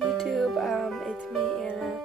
YouTube. Um, it's me, Anna,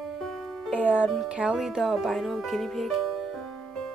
and Callie, the albino guinea pig.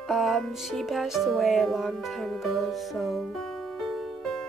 Um, she passed away a long time ago, so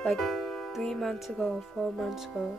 like three months ago, four months ago.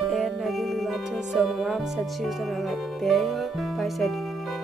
And I really loved her, so my mom said she was gonna like bury her, but I said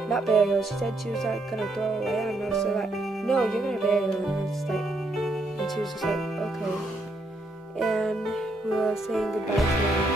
not bury her. She said she was like gonna throw her away. I don't so like no, you're gonna bury her. And I was just like, and she was just like okay. And we were saying goodbye to her.